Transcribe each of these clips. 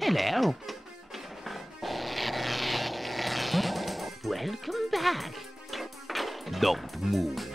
Hello. Welcome back. Don't move.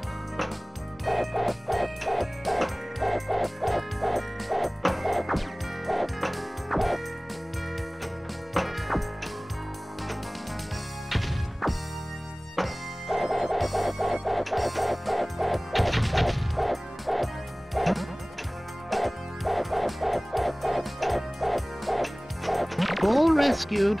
Rescued.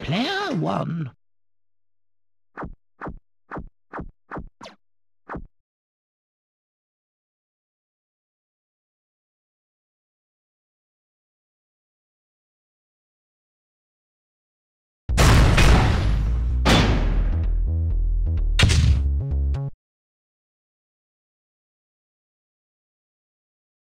Player one.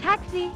Taxi!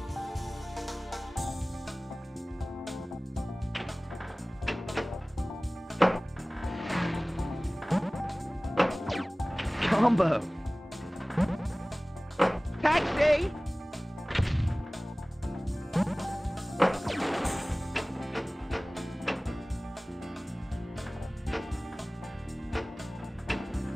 Combo.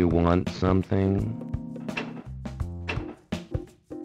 You want something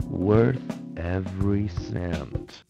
worth every cent.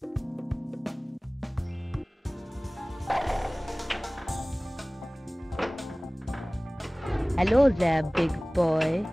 Hello there, big boy.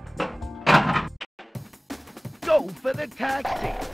Go for the taxi!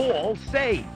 ball save.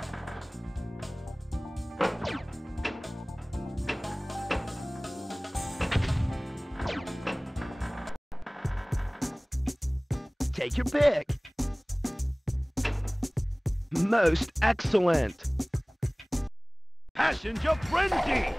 Take your pick. Most excellent. Passenger frenzy!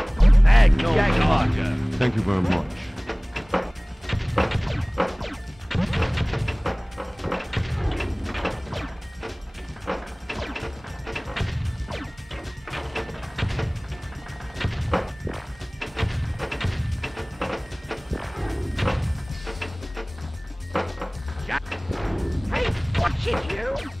Watch you.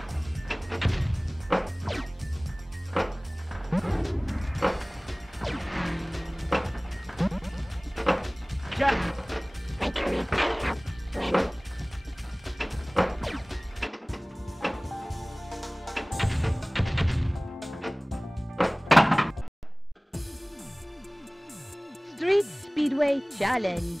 Challenge.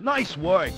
Nice work.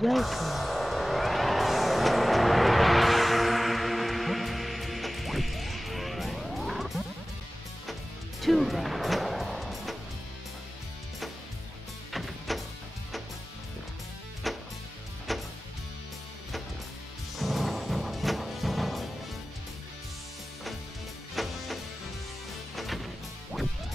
Welcome.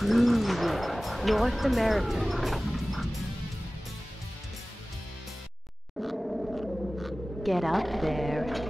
Groovy. North America. Get up there.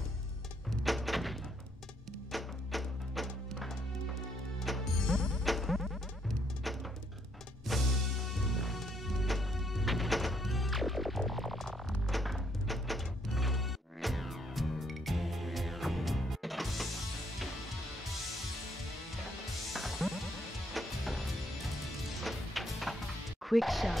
Quick shot.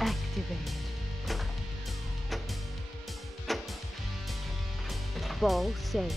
Activate. Ball save.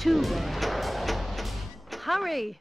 Two way. Hurry!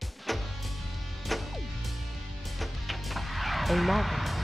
Eleven.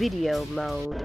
Video mode.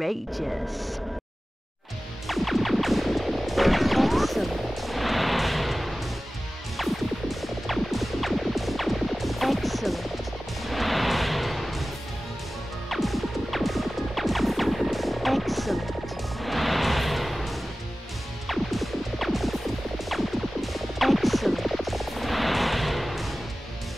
Outrageous.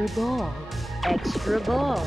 Extra ball. Extra ball.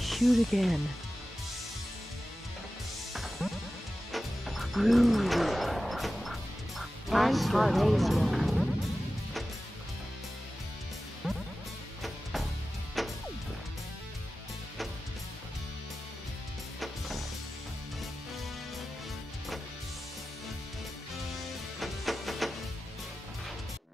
Shoot again. Groovy.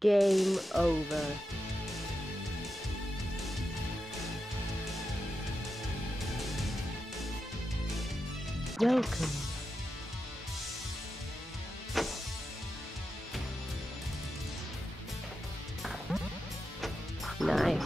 Game over. Welcome. Nice.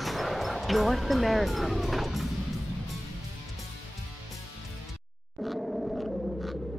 North America.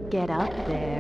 Get up there.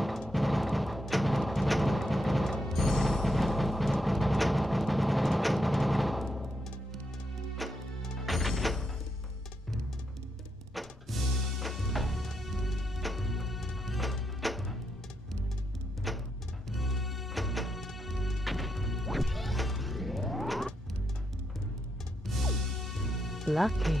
Lucky.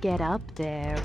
Get up there.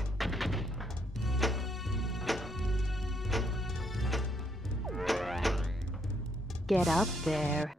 Get up there.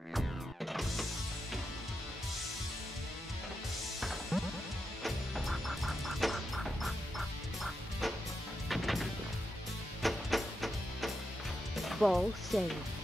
Ball save.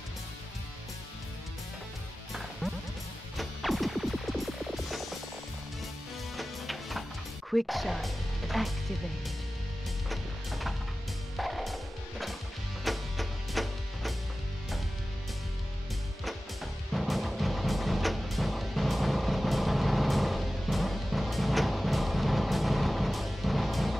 Quick shot activated.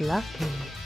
Lucky.